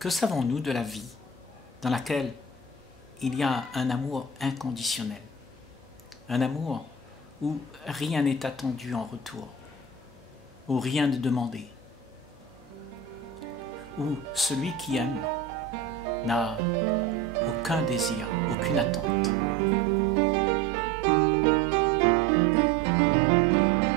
Que savons-nous de la vie dans laquelle il y a un amour inconditionnel? Un amour où rien n'est attendu en retour, où rien n'est demandé, où celui qui aime n'a aucun désir, aucune attente.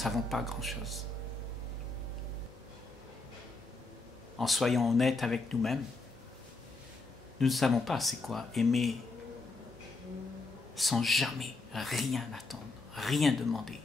Savons pas grand-chose. En soyant honnêtes avec nous-mêmes, nous ne savons pas c'est quoi aimer sans jamais rien attendre, rien demander.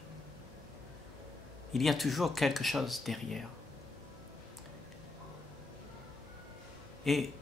Il y a toujours quelque chose derrière. Et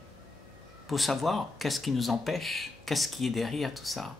pour savoir qu'est-ce qui nous empêche, qu'est-ce qui est derrière tout ça,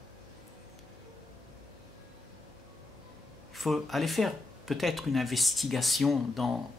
il faut aller faire peut-être une investigation dans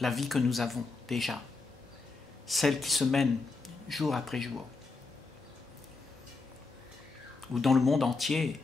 la vie que nous avons déjà, celle qui se mène jour après jour ou dans le monde entier,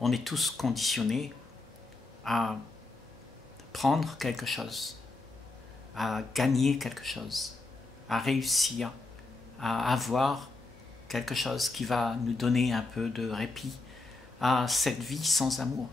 on est tous conditionnés à prendre quelque chose, à gagner quelque chose, à réussir, à avoir quelque chose qui va nous donner un peu de répit à cette vie sans amour,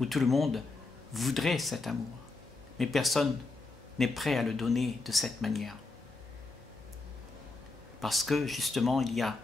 où tout le monde voudrait cet amour, mais personne n'est prêt à le donner de cette manière. Parce que justement, il y a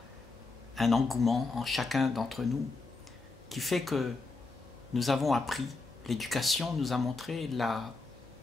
un engouement en chacun d'entre nous qui fait que nous avons appris, l'éducation nous a montré, la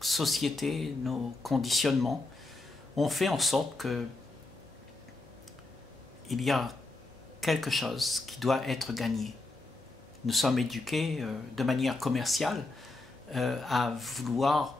société, nos conditionnements ont fait en sorte que il y a quelque chose qui doit être gagné. Nous sommes éduqués euh, de manière commerciale euh, à vouloir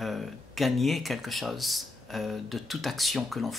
euh, gagner quelque chose de toute action que l'on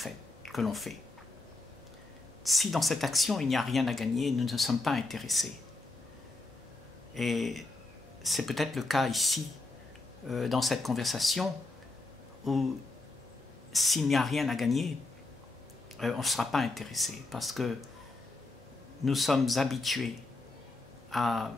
fait. Si dans cette action il n'y a rien à gagner, nous ne sommes pas intéressés. Et c'est peut-être le cas ici, dans cette conversation, où s'il n'y a rien à gagner, on ne sera pas intéressé, parce que nous sommes habitués à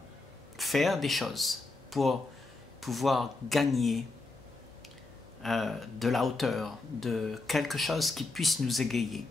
faire des choses pour pouvoir gagner euh, de la hauteur, de quelque chose qui puisse nous égayer.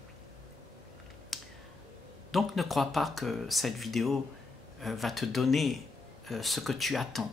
Donc ne crois pas que cette vidéo euh, va te donner euh, ce que tu attends.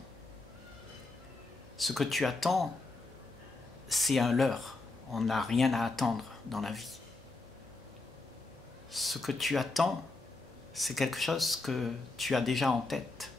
Ce que tu attends, c'est un leurre. On n'a rien à attendre dans la vie. Ce que tu attends, c'est quelque chose que tu as déjà en tête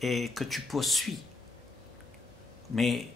et que tu poursuis. Mais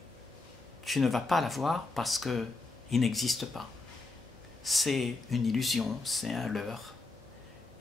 tu ne vas pas l'avoir parce qu'il n'existe pas c'est une illusion, c'est un leurre.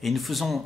Et nous faisons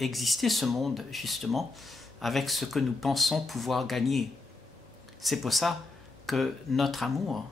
exister ce monde, justement, avec ce que nous pensons pouvoir gagner. C'est pour ça que notre amour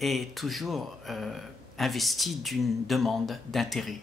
est toujours euh, investi d'une demande d'intérêt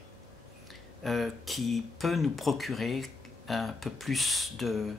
euh, qui peut nous procurer un peu plus de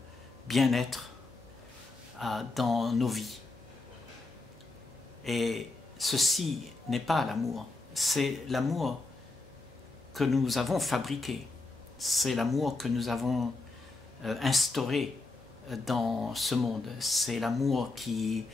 bien-être euh, dans nos vies. Et ceci n'est pas l'amour c'est l'amour que nous avons fabriqué, c'est l'amour que nous avons euh, instauré dans ce monde, c'est l'amour qui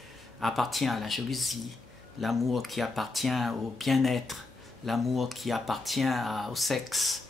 appartient à la jalousie, l'amour qui appartient au bien-être, l'amour qui appartient au sexe.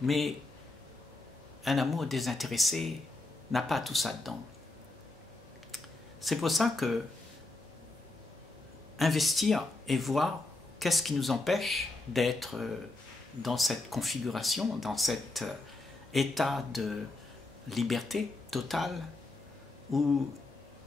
Mais un amour désintéressé n'a pas tout ça dedans. C'est pour ça que investir et voir qu'est-ce qui nous empêche d'être euh, dans cette configuration, dans cet euh, état de liberté totale où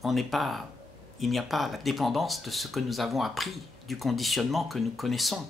on n'est pas, il n'y a pas la dépendance de ce que nous avons appris, du conditionnement que nous connaissons,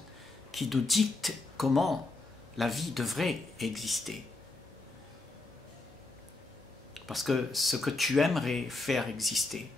qui nous dicte comment la vie devrait exister. Parce que ce que tu aimerais faire exister,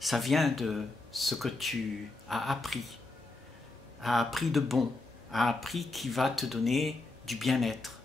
ça vient de ce que tu as appris a appris de bon, a appris qui va te donner du bien-être.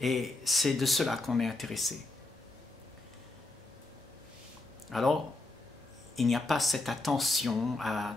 Et c'est de cela qu'on est intéressé. Alors, il n'y a pas cette attention à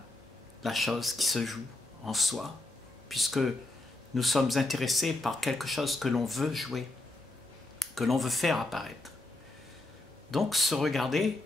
la chose qui se joue en soi, puisque nous sommes intéressés par quelque chose que l'on veut jouer, que l'on veut faire apparaître. Donc se regarder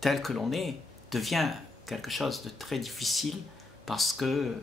tel que l'on est devient quelque chose de très difficile parce que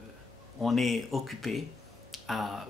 on est occupé à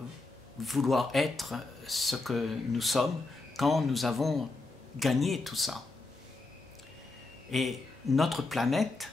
vouloir être ce que nous sommes quand nous avons gagné tout ça. Et notre planète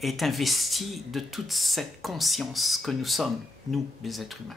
est investie de toute cette conscience que nous sommes, nous, les êtres humains.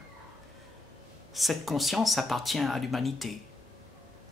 Cette conscience appartient à l'humanité.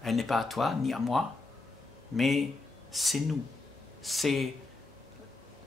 Elle n'est pas à toi ni à moi, mais c'est nous. C'est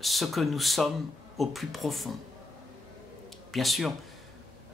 ce que nous sommes au plus profond. Bien sûr,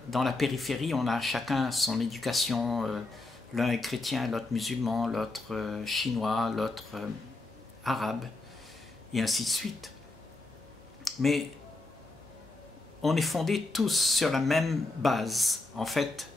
dans la périphérie, on a chacun son éducation. Euh, l'un est chrétien, l'autre musulman, l'autre euh, chinois, l'autre euh, arabe, et ainsi de suite. Mais on est fondés tous sur la même base. En fait,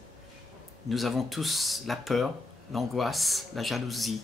nous avons tous la peur, l'angoisse, la jalousie,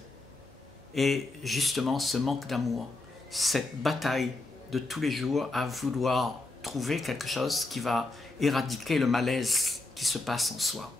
et justement ce manque d'amour, cette bataille de tous les jours à vouloir trouver quelque chose qui va éradiquer le malaise qui se passe en soi.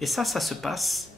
Et ça, ça se passe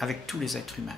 avec tous les êtres humains.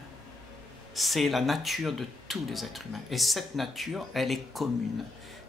C'est la nature de tous les êtres humains. Et cette nature, elle est commune.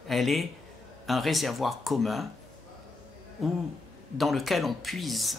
Elle est un réservoir commun où, dans lequel on puise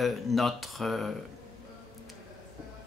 euh, notre euh,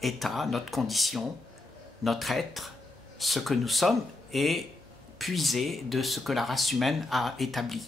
état, notre condition, notre être, ce que nous sommes, et puiser de ce que la race humaine a établi.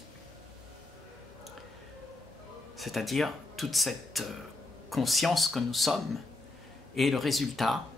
C'est-à-dire toute cette euh, conscience que nous sommes est le résultat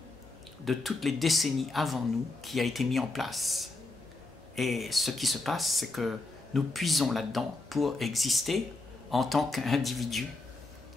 de toutes les décennies avant nous qui a été mis en place. Et ce qui se passe, c'est que nous puisons là-dedans pour exister en tant qu'individu,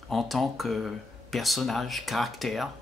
en tant que personnage, caractère.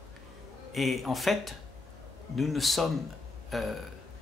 Et en fait, nous ne sommes euh,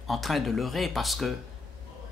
en train de leurrer parce que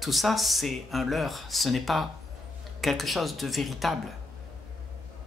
tout ça, c'est un leurre, ce n'est pas quelque chose de véritable.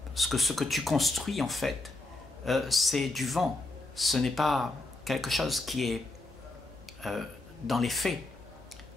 Parce que ce que tu construis, en fait, euh, c'est du vent, ce n'est pas quelque chose qui est euh, dans les faits.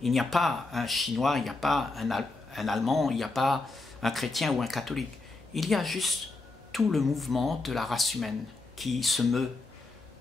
Il n'y a pas un Chinois, il n'y a pas un Allemand, il n'y a pas un chrétien ou un catholique. Il y a juste tout le mouvement de la race humaine qui se meut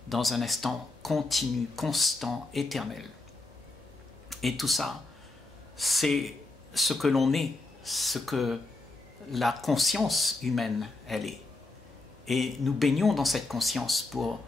dans un instant continu, constant, éternel. Et tout ça, c'est ce que l'on est, ce que la conscience humaine, elle est. Et nous baignons dans cette conscience pour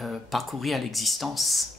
euh, parcourir l'existence.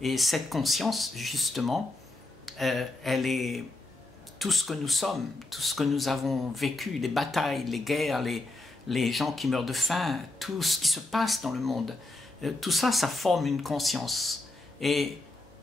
Et cette conscience, justement, euh, elle est tout ce que nous sommes, tout ce que nous avons vécu, les batailles, les guerres, les, les gens qui meurent de faim, tout ce qui se passe dans le monde. Euh, tout ça, ça forme une conscience. Et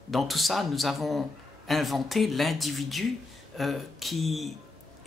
dans tout ça, nous avons inventer l'individu euh, qui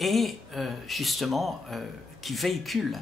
est euh, justement, qui véhicule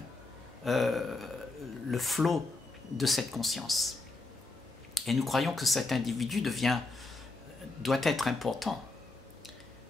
le flot de cette conscience. Et nous croyons que cet individu devient, doit être important,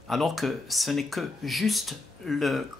alors que ce n'est que juste le,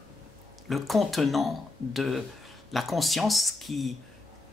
le contenant de la conscience qui,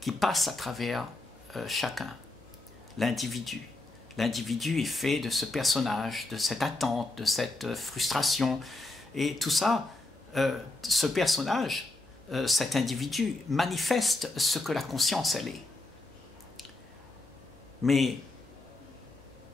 qui passe à travers chacun, l'individu. L'individu est fait de ce personnage, de cette attente, de cette frustration. Et tout ça, euh, ce personnage, euh, cet individu, manifeste ce que la conscience, elle est. Mais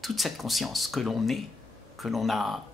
toute cette conscience que l'on est, que l'on a,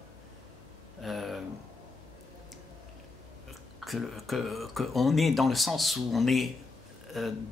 euh, que, que, est dans le sens où on est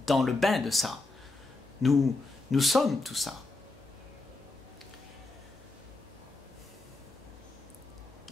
dans le bain de ça, nous, nous sommes tout ça.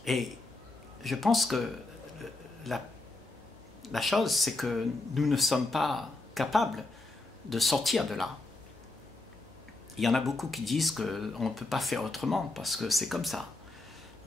Et je pense que la, la chose, c'est que nous ne sommes pas capables de sortir de là. Il y en a beaucoup qui disent qu'on ne peut pas faire autrement parce que c'est comme ça.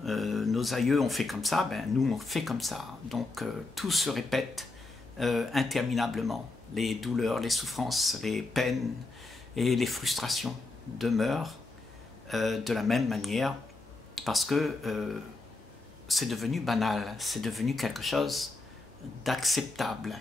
Euh, nos aïeux ont fait comme ça, ben nous on fait comme ça. Donc euh, tout se répète euh, interminablement. Les douleurs, les souffrances, les peines et les frustrations demeurent de la même manière parce que c'est devenu banal, c'est devenu quelque chose d'acceptable.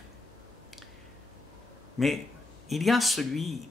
Mais il y a celui,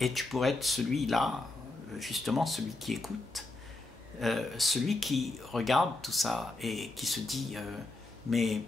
et tu pourrais être celui-là, justement celui qui écoute, euh, celui qui regarde tout ça et qui se dit, euh, mais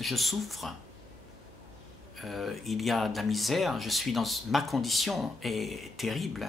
je souffre, euh, il y a de la misère, je suis dans ma condition est terrible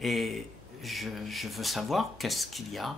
et je, veux savoir qu'est-ce qu'il y a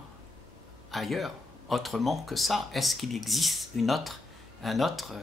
ailleurs, autrement que ça. Est-ce qu'il existe une autre, un, autre,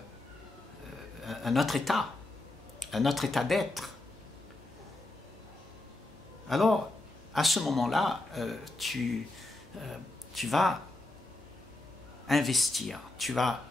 un autre état, un autre état d'être? Alors, à ce moment-là, euh, tu, tu vas investir, tu vas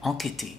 enquêter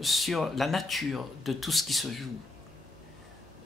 sur la nature de tout ce qui se joue.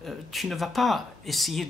Euh, tu ne vas pas essayer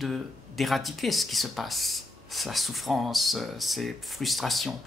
d'éradiquer ce qui se passe, sa souffrance, euh, ses frustrations,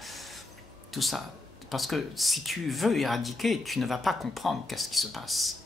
tout ça. Parce que si tu veux éradiquer, tu ne vas pas comprendre qu'est-ce qui se passe.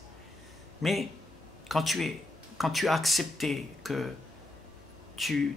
Mais quand tu, es, quand tu as accepté que tu,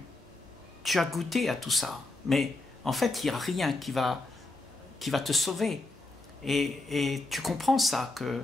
tu as goûté à tout ça, mais en fait, il n'y a rien qui va, qui va te sauver. Et, tu comprends ça, que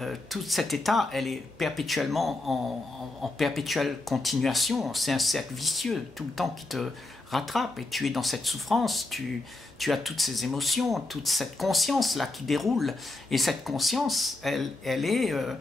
euh, tout cet état, elle est perpétuellement en, perpétuelle continuation. C'est un cercle vicieux, tout le temps qui te rattrape. Et tu es dans cette souffrance, tu, tu as toutes ces émotions, toute cette conscience-là qui déroule. Et cette conscience, elle, elle est... Euh,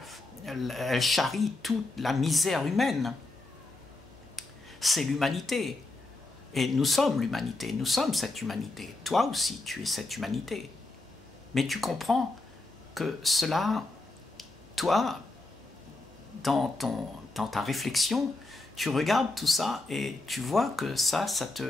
elle charrie toute la misère humaine. C'est l'humanité. Et nous sommes l'humanité, nous sommes cette humanité. Toi aussi, tu es cette humanité. Mais tu comprends que cela, toi, dans, ton, dans ta réflexion, tu regardes tout ça et tu vois que ça, ça te,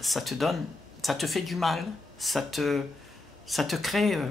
ça te donne, ça te fait du mal, ça te, ça te crée euh,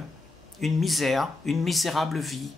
une misère, une misérable vie.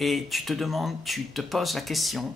Et tu te demandes, tu te poses la question,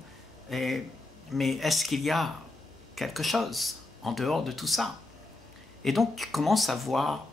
mais est-ce qu'il y a quelque chose en dehors de tout ça. Et donc tu commences à voir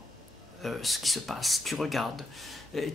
euh, ce qui se passe, tu regardes.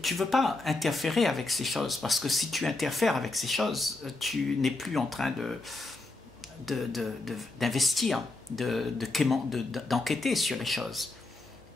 tu ne veux pas interférer avec ces choses, parce que si tu interfères avec ces choses, tu n'es plus en train de, d'investir, de, d'enquêter sur les choses.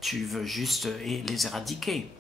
Tu veux juste les éradiquer.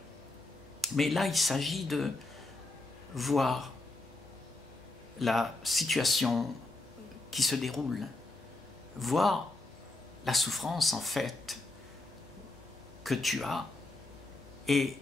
Mais là, il s'agit de voir la situation qui se déroule, voir la souffrance en fait que tu as et,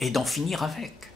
et d'en finir avec.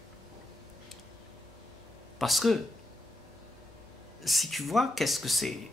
Parce que si tu vois qu'est-ce que c'est,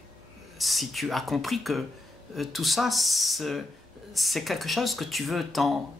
si tu as compris que euh, tout ça, c'est quelque chose que tu veux t'en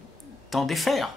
défaire,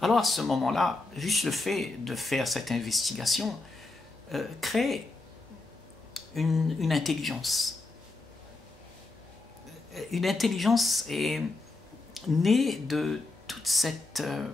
alors à ce moment-là, juste le fait de faire cette investigation euh, crée une, intelligence une intelligence est née de toute cette, euh,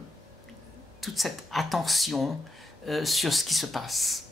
toute cette attention euh, sur ce qui se passe.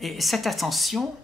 Et cette attention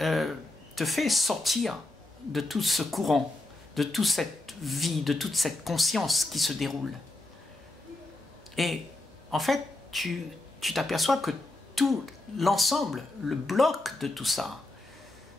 euh, te fait sortir de tout ce courant, de toute cette vie, de toute cette conscience qui se déroule. Et en fait, tu t'aperçois que tout l'ensemble, le bloc de tout ça,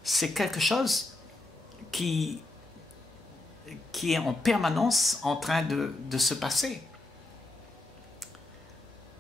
c'est quelque chose qui, est en permanence en train de, de se passer.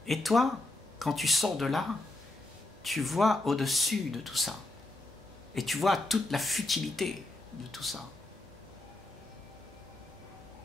Et toi, quand tu sors de là, tu vois au-dessus de tout ça. Et tu vois toute la futilité de tout ça.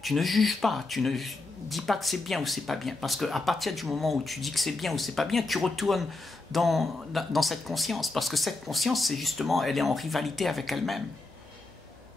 Tu ne juges pas, tu ne dis pas que c'est bien ou c'est pas bien. Parce qu'à partir du moment où tu dis que c'est bien ou c'est pas bien, tu retournes dans, dans cette conscience. Parce que cette conscience, c'est justement, elle est en rivalité avec elle-même.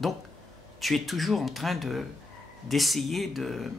Donc, tu es toujours en train de, d'essayer de,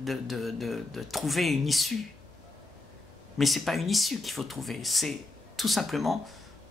de, de, trouver une issue. Mais ce n'est pas une issue qu'il faut trouver, c'est tout simplement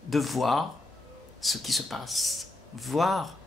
de voir ce qui se passe, voir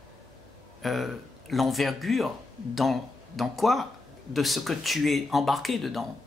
euh, l'envergure dans, dans quoi De ce que tu es embarqué dedans,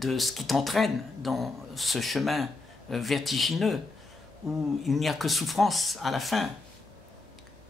de ce qui t'entraîne dans ce chemin euh, vertigineux où il n'y a que souffrance à la fin,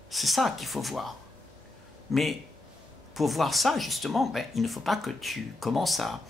c'est ça qu'il faut voir. Mais pour voir ça, justement, ben, il ne faut pas que tu commences à,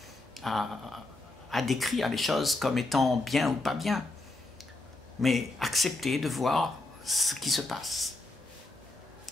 à, décrire les choses comme étant bien ou pas bien, mais accepter de voir ce qui se passe.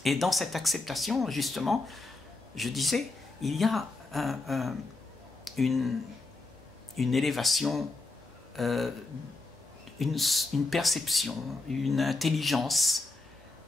Et dans cette acceptation, justement, je disais, il y a une, une, élévation, euh, une, perception, une intelligence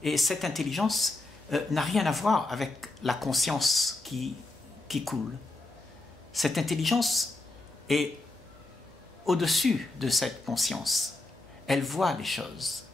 et cette intelligence, euh, n'a rien à voir avec la conscience qui coule. Cette intelligence est au-dessus de cette conscience. Elle voit les choses.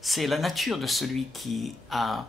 C'est la nature de celui qui a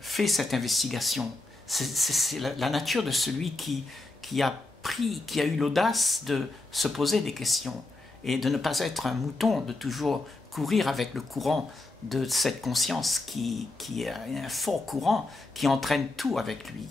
fait cette investigation. C'est la, nature de celui qui, qui a pris, qui a eu l'audace de se poser des questions et de ne pas être un mouton, de toujours courir avec le courant de cette conscience qui, qui est un fort courant qui entraîne tout avec lui.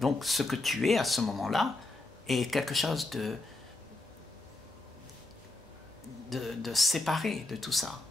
Donc ce que tu es à ce moment-là est quelque chose de, de, de séparé de tout ça.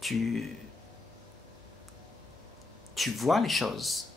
Tu, tu vois les choses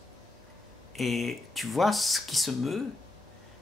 et tu vois ce qui se meut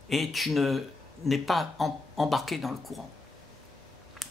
et tu ne n'es pas embarqué dans le courant.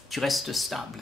Tu restes stable.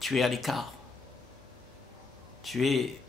Tu es à l'écart. Tu es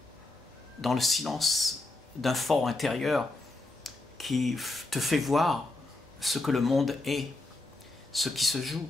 dans le silence d'un fort intérieur qui te fait voir ce que le monde est, ce qui se joue.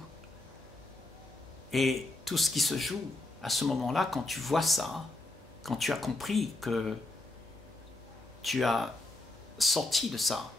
Et tout ce qui se joue à ce moment-là, quand tu vois ça, quand tu as compris que tu as sorti de ça,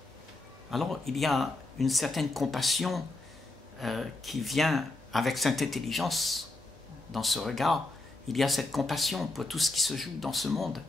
alors il y a une certaine compassion euh, qui vient avec cette intelligence dans ce regard. Il y a cette compassion pour tout ce qui se joue dans ce monde.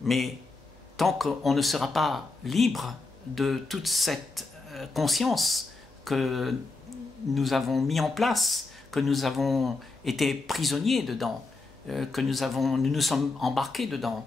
Mais tant qu'on ne sera pas libre de toute cette euh, conscience que nous avons mis en place, que nous avons été prisonniers dedans, euh, que nous, avons, nous nous sommes embarqués dedans,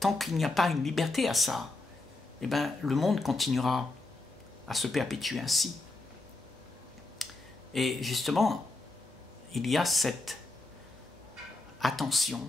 tant qu'il n'y a pas une liberté à ça, eh bien, le monde continuera à se perpétuer ainsi. Et justement, il y a cette attention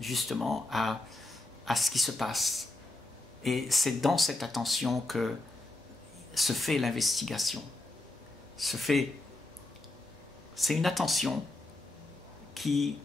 justement à, à ce qui se passe. Et c'est dans cette attention que se fait l'investigation. Se fait, c'est une attention qui,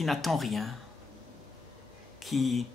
n'attend rien, qui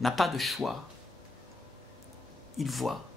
n'a pas de choix. Il voit,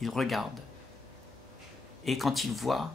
il regarde. Et quand il voit,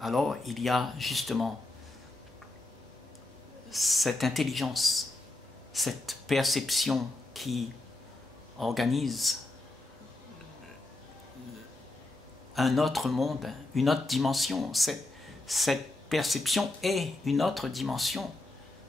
alors il y a justement cette intelligence, cette perception qui organise un autre monde, une autre dimension. Cette, cette perception est une autre dimension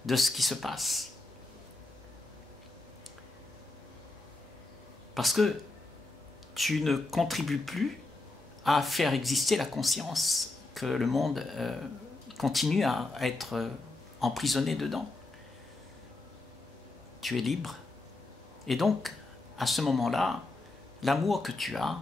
de ce qui se passe. Parce que tu ne contribues plus à faire exister la conscience que le monde euh, continue à être euh, emprisonné dedans. Tu es libre. Et donc, à ce moment-là, l'amour que tu as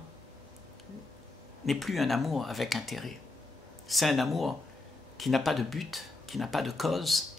n'est plus un amour avec intérêt. C'est un amour qui n'a pas de but, qui n'a pas de cause,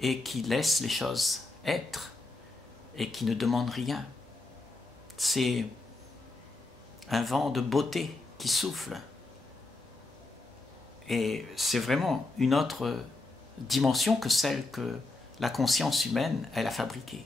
et qui laisse les choses être, et qui ne demande rien c'est un vent de beauté qui souffle. Et c'est vraiment une autre dimension que celle que la conscience humaine, elle a fabriquée.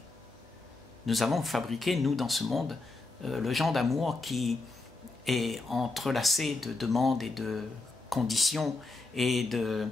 Nous avons fabriqué, nous, dans ce monde, euh, le genre d'amour qui est entrelacé de demandes et de conditions et de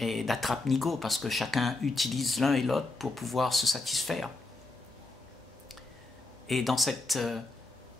et d'attrape-nigo parce que chacun utilise l'un et l'autre pour pouvoir se satisfaire. Et dans cette euh,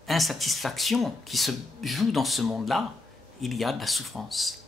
insatisfaction qui se joue dans ce monde-là, il y a de la souffrance.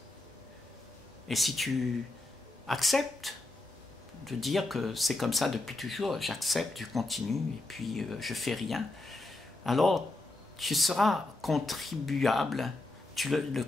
Et si tu acceptes de dire que c'est comme ça depuis toujours, j'accepte, je continue et puis euh, je fais rien, alors tu seras contribuable, tu, le,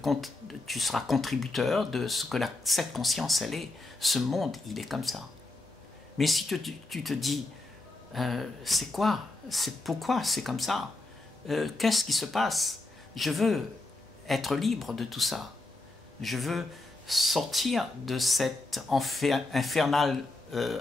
tu seras contributeur de ce que la, cette conscience elle est. Ce monde, il est comme ça. Mais si tu, tu te dis, euh, c'est quoi? C'est pourquoi c'est comme ça? Euh, Qu'est-ce qui se passe? Je veux être libre de tout ça. Je veux sortir de cette infernale euh,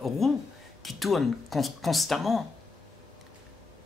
roue qui tourne constamment.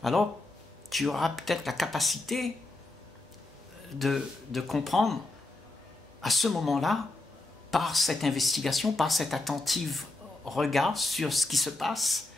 Alors, tu auras peut-être la capacité de, comprendre à ce moment-là, par cette investigation, par cet attentive regard sur ce qui se passe,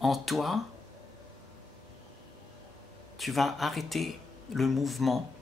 en toi, tu vas arrêter le mouvement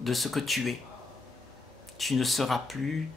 de ce que tu es. Tu ne seras plus,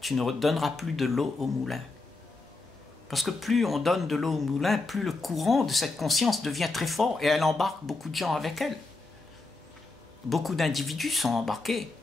tu ne donneras plus de l'eau au moulin. Parce que plus on donne de l'eau au moulin, plus le courant de cette conscience devient très fort et elle embarque beaucoup de gens avec elle. Beaucoup d'individus sont embarqués.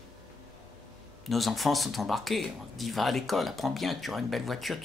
Nos enfants sont embarqués. On dit va à l'école, apprends bien, tu auras une belle voiture,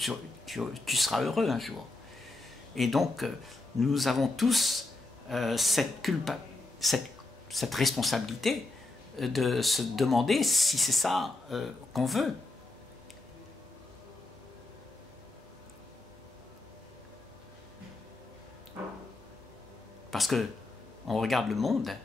tu, seras heureux un jour. Et donc, euh, nous avons tous euh, cette, cette, responsabilité de se demander si c'est ça euh, qu'on veut. Parce que on regarde le monde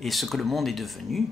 et ce que le monde est devenu,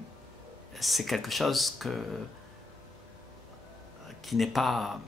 c'est quelque chose qui n'est pas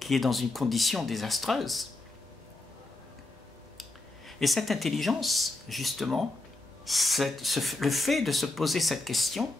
qui est dans une condition désastreuse. Et cette intelligence, justement, le fait de se poser cette question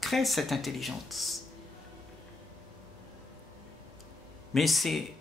crée cette intelligence. Mais c'est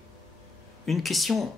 une question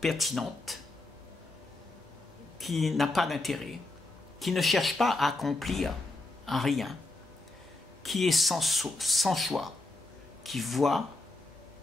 pertinente, qui n'a pas d'intérêt, qui ne cherche pas à accomplir rien, qui est sans, sans choix, qui voit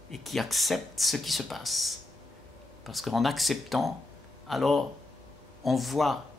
et qui accepte ce qui se passe. Parce qu'en acceptant, alors on voit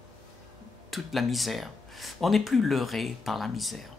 toute la misère. On n'est plus leurré par la misère.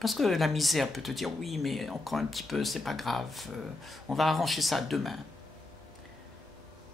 Parce que la misère peut te dire oui, mais encore un petit peu, c'est pas grave, euh, on va arranger ça demain.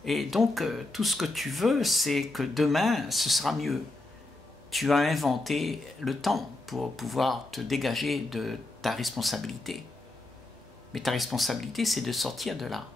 Et donc, euh, tout ce que tu veux, c'est que demain, ce sera mieux. Tu as inventé le temps pour pouvoir te dégager de ta responsabilité. Mais ta responsabilité, c'est de sortir de là.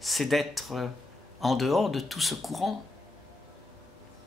C'est d'être euh, en dehors de tout ce courant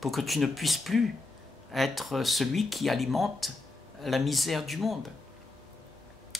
pour que tu ne puisses plus être celui qui alimente la misère du monde.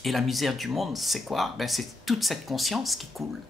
Et la misère du monde, c'est quoi? Ben, C'est toute cette conscience qui coule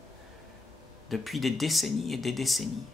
depuis des décennies et des décennies.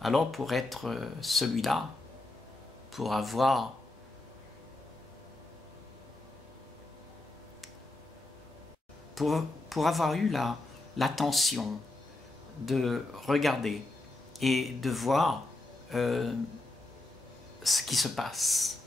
Alors pour être euh, celui-là, pour avoir pour, avoir eu l'attention de regarder et de voir euh, ce qui se passe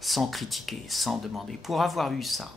sans critiquer, sans demander, pour avoir eu ça.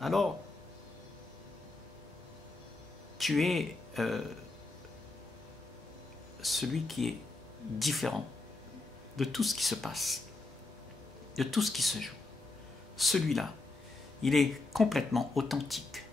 Alors, tu es euh, celui qui est différent de tout ce qui se passe, de tout ce qui se joue. Celui-là, il est complètement authentique.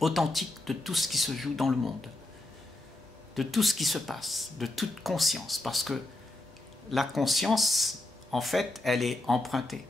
Authentique de tout ce qui se joue dans le monde, de tout ce qui se passe, de toute conscience, parce que la conscience, en fait, elle est empruntée.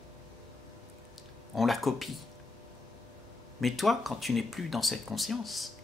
On la copie. Mais toi, quand tu n'es plus dans cette conscience,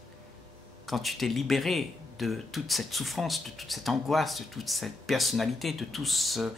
quand tu t'es libéré de toute cette souffrance, de toute cette angoisse, de toute cette personnalité, de tout ce,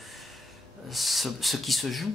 qui se joue,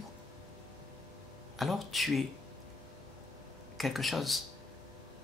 alors tu es quelque chose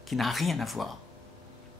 qui n'a rien à voir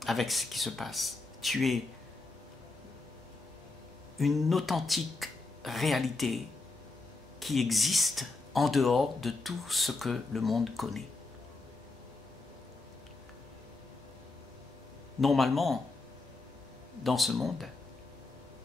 avec ce qui se passe. Tu es une authentique réalité qui existe en dehors de tout ce que le monde connaît. Normalement, dans ce monde,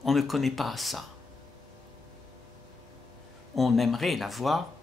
on ne connaît pas ça. On aimerait l'avoir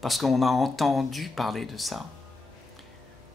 parce qu'on a entendu parler de ça.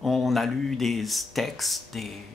On a lu des textes, des,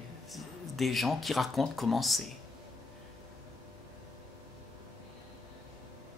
des gens qui racontent comment c'est.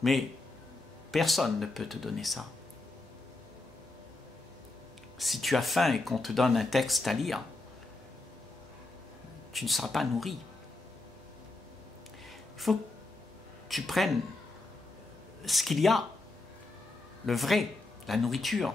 Mais personne ne peut te donner ça. Si tu as faim et qu'on te donne un texte à lire, tu ne seras pas nourri. Il faut que tu prennes ce qu'il y a, le vrai, la nourriture.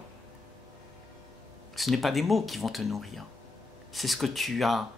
Ce n'est pas des mots qui vont te nourrir. C'est ce que tu as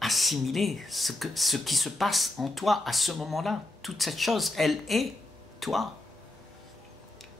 assimilé, ce, que, qui se passe en toi à ce moment-là. Toute cette chose, elle est toi.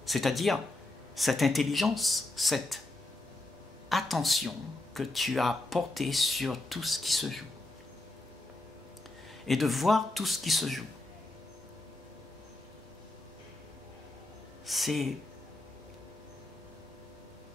C'est-à-dire cette intelligence, cette attention, que tu as porté sur tout ce qui se joue. Et de voir tout ce qui se joue. C'est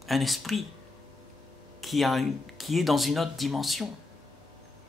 un esprit qui, est dans une autre dimension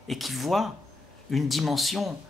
et qui voit une dimension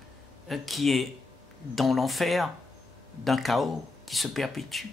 euh, qui est dans l'enfer d'un chaos qui se perpétue.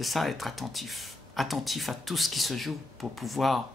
C'est ça être attentif, attentif à tout ce qui se joue pour pouvoir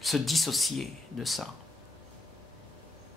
se dissocier de ça.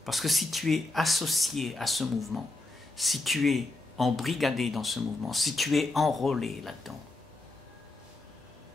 Parce que si tu es associé à ce mouvement, si tu es embrigadé dans ce mouvement, si tu es enrôlé là-dedans,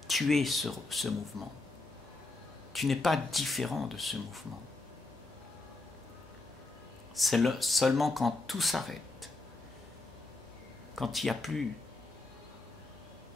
tu es ce, ce mouvement. Tu n'es pas différent de ce mouvement. C'est seulement quand tout s'arrête, quand il n'y a plus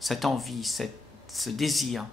cette envie, ce désir,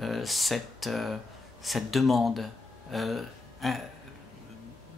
euh, cette, euh, cette demande euh,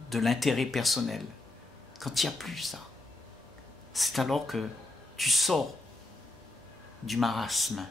de l'intérêt personnel, quand il n'y a plus ça, c'est alors que tu sors du marasme.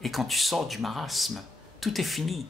Et quand tu sors du marasme, tout est fini.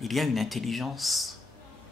Il y a une intelligence,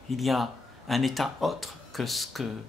il y a un état autre que ce que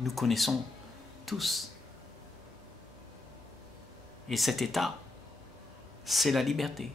nous connaissons tous. Et cet état, c'est la liberté.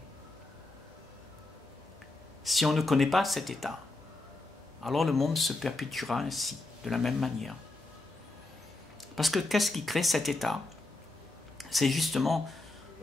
Si on ne connaît pas cet état, alors le monde se perpétuera ainsi, de la même manière. Parce que qu'est-ce qui crée cet état? C'est justement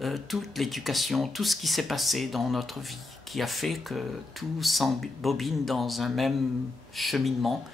euh, toute l'éducation, tout ce qui s'est passé dans notre vie, qui a fait que tout s'embobine dans un même cheminement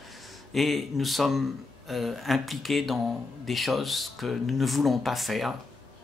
et nous sommes euh, impliqués dans des choses que nous ne voulons pas faire,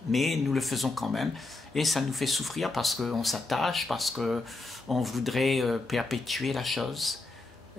mais nous le faisons quand même et ça nous fait souffrir parce qu'on s'attache, parce qu'on voudrait euh, perpétuer la chose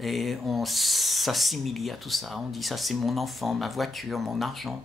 et on s'assimile à tout ça. On dit ça c'est mon enfant, ma voiture, mon argent.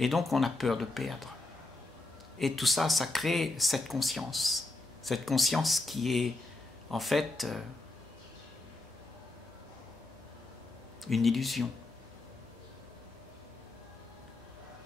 Et donc on a peur de perdre. Et tout ça, ça crée cette conscience. Cette conscience qui est en fait euh, une illusion.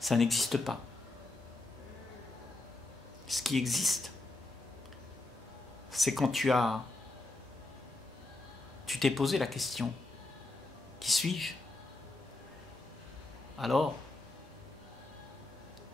Ça n'existe pas ce qui existe, c'est quand tu as, tu t'es posé la question, qui suis-je? Alors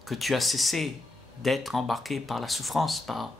que tu as cessé d'être embarqué par la souffrance, par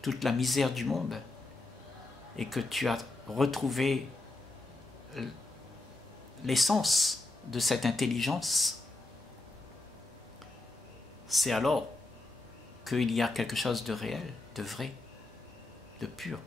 toute la misère du monde, et que tu as retrouvé l'essence de cette intelligence, c'est alors qu'il y a quelque chose de réel, de vrai, de pur,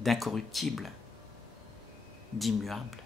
d'incorruptible, d'immuable.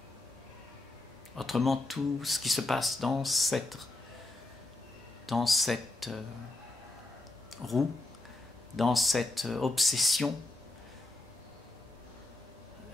Autrement, tout ce qui se passe dans cette, dans cette euh, roue, dans cette obsession,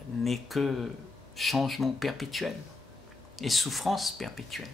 n'est que changement perpétuel et souffrance perpétuelle.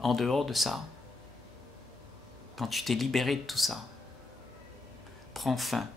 en dehors de ça, quand tu t'es libéré de tout ça, prends fin.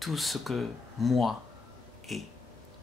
Tout ce que moi est.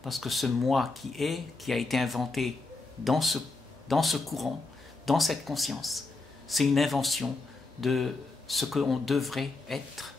Parce que ce moi qui est, qui a été inventé dans ce, dans ce courant, dans cette conscience, c'est une invention de ce qu'on devrait être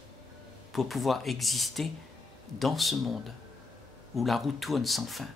pouvoir exister dans ce monde où la roue tourne sans fin.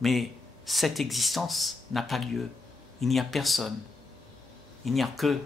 Mais cette existence n'a pas lieu. Il n'y a personne. Il n'y a que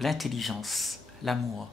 l'intelligence, l'amour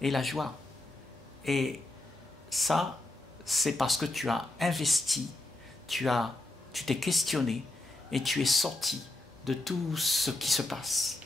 et la joie. Et ça, c'est parce que tu as investi, tu as, tu t'es questionné et tu es sorti de tout ce qui se passe.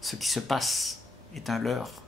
Ce qui se passe est un leurre.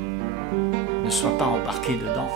Ne sois pas embarqué dedans.